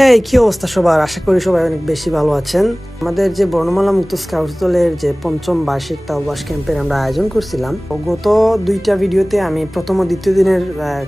হ্যাঁ কি অবস্থা সবার? আশা করি সবাই অনেক বেশি ভালো আছেন। আমাদের যে বর্ণমালা মুক্ত স্কাউট দলের যে পঞ্চম বার্ষিক তাওবাস ক্যাম্পের আমরা আয়োজন করছিলাম গত দুইটা ভিডিওতে আমি প্রথম ও দ্বিতীয় দিনের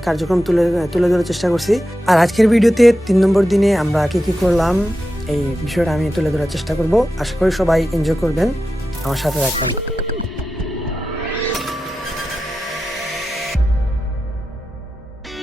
কার্যক্রম তুলে তুলে ধরার চেষ্টা করছি। আর আজকের ভিডিওতে তিন নম্বর দিনে আমরা কি কি করলাম, এই বিষয়টা আমি তুলে ধরার চেষ্টা করব। আশা করি সবাই এনজয় করবেন। আমার সাথে রাখবেন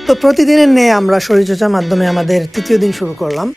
তো প্রতিদিনের নিয়ে আমরা শরীরচর্চার মাধ্যমে আমাদের তৃতীয় দিন শুরু করলাম।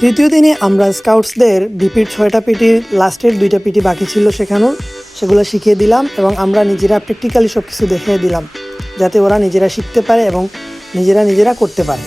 তৃতীয় দিনে আমরা স্কাউটসদের বিপির ছয়টা পিটি, লাস্টের দুইটা পিটি বাকি ছিল সেখানেও সেগুলো শিখিয়ে দিলাম এবং আমরা নিজেরা প্র্যাকটিক্যালি সব কিছু দেখিয়ে দিলাম, যাতে ওরা নিজেরা শিখতে পারে এবং নিজেরা নিজেরা করতে পারে।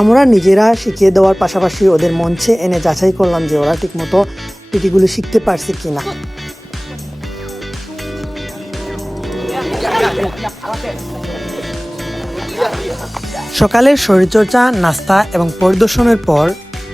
আমরা নিজেরা শিখিয়ে দেওয়ার পাশাপাশি ওদের মঞ্চে এনে যাচাই করলাম যে ওরা ঠিকমতো পিটিগুলো শিখতে পারছে কিনা। সকালের শরীরচর্চা, নাস্তা এবং পরিদর্শনের পর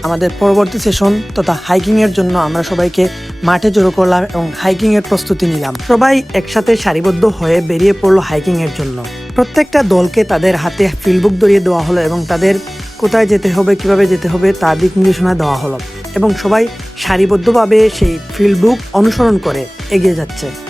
আমাদের পরবর্তী সেশন তথা হাইকিংয়ের জন্য আমরা সবাইকে মাঠে জড়ো করলাম এবং হাইকিংয়ের প্রস্তুতি নিলাম। সবাই একসাথে সারিবদ্ধ হয়ে বেরিয়ে পড়ল হাইকিংয়ের জন্য। প্রত্যেকটা দলকে তাদের হাতে ফিল্ডবুক ধরিয়ে দেওয়া হলো এবং তাদের কোথায় যেতে হবে, কীভাবে যেতে হবে তা দিক নির্দেশনা দেওয়া হলো। এবং সবাই সারিবদ্ধভাবে সেই ফিল্ডবুক অনুসরণ করে এগিয়ে যাচ্ছে।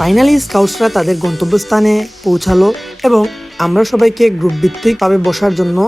ফাইনালি স্কাউটসরা তাদের গন্তব্যস্থানে পৌঁছালো এবং আমরা সবাইকে গ্রুপ ভিত্তিকভাবে বসার জন্য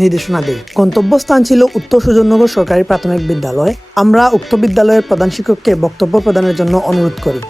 নির্দেশনা দিই। গন্তব্যস্থান ছিল উত্তর সুজননগর সরকারি প্রাথমিক বিদ্যালয়। আমরা উক্ত বিদ্যালয়ের প্রধান শিক্ষককে বক্তব্য প্রদানের জন্য অনুরোধ করি।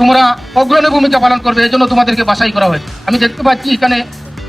তোমরা অগ্রণী ভূমিকা পালন করবে এই জন্য তোমাদেরকে বাসাই করা হয়েছে। আমি দেখতে পাচ্ছি এখানে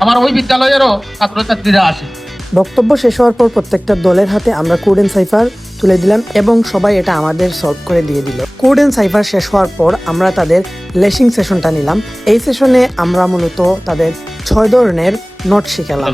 আমার ওই বিদ্যালয়েরও ছাত্রছাত্রীরা আছে। বক্তব্য শেষ হওয়ার পর প্রত্যেকটা দলের হাতে আমরা কোড এন্ড সাইফার তুলে দিলাম এবং সবাই এটা আমাদের সলভ করে দিয়ে দিল। কোড এন্ড সাইফার শেষ হওয়ার পর আমরা তাদের লেসিং সেশনটা নিলাম। এই সেশনে আমরা মূলত তাদের ছয় ধরনের নোট শিখালাম।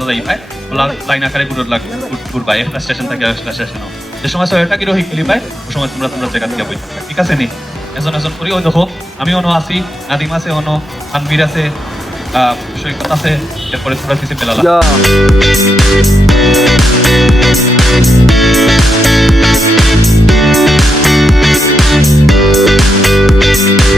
স্টেশন যে সময় কি পাই ও সময় তোমরা তোমরা জায়গা থেকে ঠিক আছে নি? এজন এজন করি আমি অনো আছি, নাদিম আছে অনো আনবির আছে আহ সৈকত আছে এরপরে তোমরা কিছু পেলালা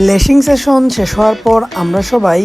লেসিং সেশন শেষ হওয়ার পর আমরা সবাই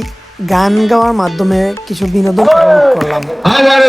গান গাওয়ার মাধ্যমে কিছু বিনোদন করলাম। আমার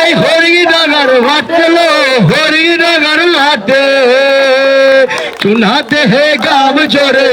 হরি চুনাতে হে গাম জোরে।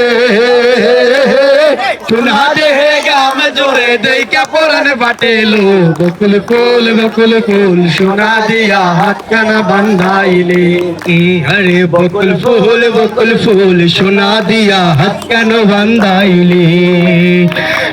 চুনাতে হে গাম জোরে দেইকা পরান বাটেলো বকুল ফুল বকুল ফুল সোনা দিয়া হাত কানা বান্ধাইলে হরে বকুল? ফুল বকুল ফুল সোনা দিয়া হাত কেন বান্ধাইলে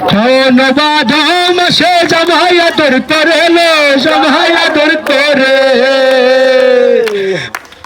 ছন বাদম সে জমায়া তোর করে লো জমায়া তোর করে।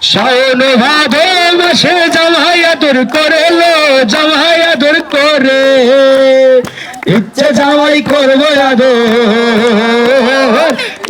শাওন ভাদম সে জমায়া তোর করে লো জমায়া তোর করে। ইচ্ছে জামাই করব আদর।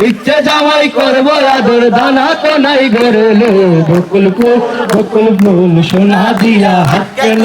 ইচ্ছে জামাই করব আদর, দানা তো নাই গরলো বকুল ফুল বকুল ফুল সোনা দিয়া হাত কেন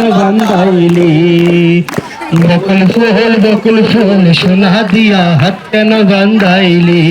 বকুল ফুল বকুল ফুল সোনা দিয়া হাত কেন বান্ধাইলি।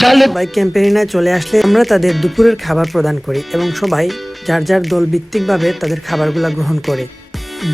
সবাই ক্যাম্পেইনে চলে আসলে আমরা তাদের দুপুরের খাবার প্রদান করি এবং সবাই যার যার দল ভিত্তিকভাবে তাদের খাবারগুলো গ্রহণ করে।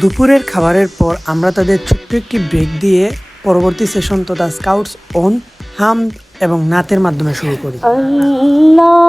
দুপুরের খাবারের পর আমরা তাদের ছোট্ট একটি ব্রেক দিয়ে পরবর্তী সেশন তথা স্কাউটস অন হাম এবং নাতের মাধ্যমে শুরু করি। আল্লাহ।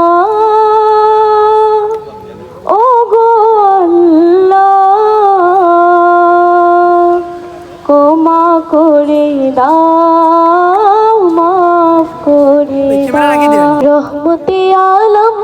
রহমতে আলম,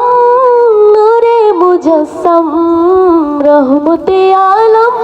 নূরে মুজাসম। রহমতে আলম,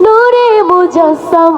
নূরে মুজাসম।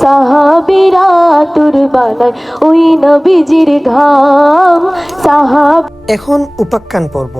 সাহাবিরা তুর ওই ঘাম। সাহাব এখন উপাখ্যান পর্ব।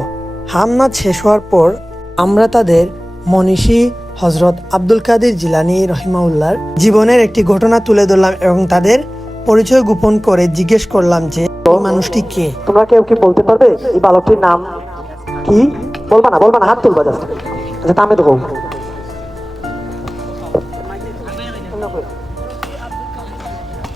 হামনাদ শেষ হওয়ার পর আমরা তাদের মনীষী হজরত আব্দুল কাদের জিলানি রহিমাউল্লাহর জীবনের একটি ঘটনা তুলে ধরলাম এবং তাদের পরিচয় গোপন করে জিজ্ঞেস করলাম যে এই মানুষটি কে? তোমরা কেউ কি বলতে পারবে? এই বালকটির নাম কি? বলবা না বলবা না, হাত তুলবা জাস্ট আচ্ছা তামে দেখো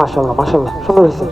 মাশাল্লাহ মাশাল্লাহ সুন্দর হয়েছে।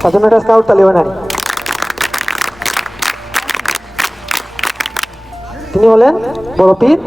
তার জন্য এটা স্কাউট তালি হয় তিনি হলেন বড় পীর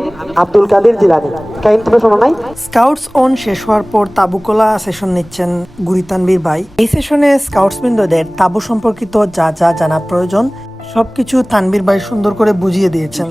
আব্দুল কাদের জিলানি। কাহিনী তুমি শোনো নাই? স্কাউটস অন শেষ হওয়ার পর তাবুকলা সেশন নিচ্ছেন গুরিতানবীর ভাই। এই সেশনে স্কাউটস বৃন্দদের তাবু সম্পর্কিত যা যা জানা প্রয়োজন সবকিছু তানবীর ভাই সুন্দর করে বুঝিয়ে দিয়েছেন।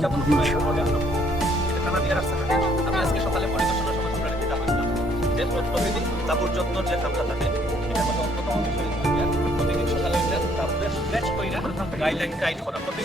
প্রতিদিন তাবুর যত্ন যে কামটা থাকে মধ্যে অন্যতম বিষয়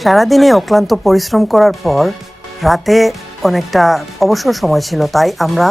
সারাদিনে অক্লান্ত পরিশ্রম করার পর রাতে অনেকটা অবসর সময় ছিল, তাই আমরা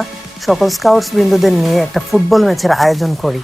সকল স্কাউটস বৃন্দদের নিয়ে একটা ফুটবল ম্যাচের আয়োজন করি।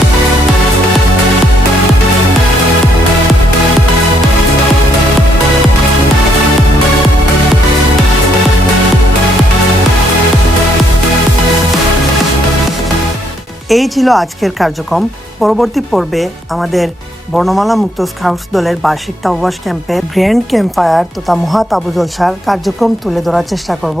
এই ছিল আজকের কার্যক্রম। পরবর্তী পর্বে আমাদের বর্ণমালা মুক্ত স্কাউটস দলের বার্ষিক তাওবাস ক্যাম্পে গ্র্যান্ড ক্যাম্প ফায়ার তথা আবু জলসার কার্যক্রম তুলে ধরার চেষ্টা করব।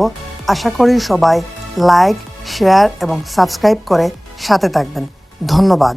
আশা করি সবাই লাইক, শেয়ার এবং সাবস্ক্রাইব করে সাথে থাকবেন। ধন্যবাদ।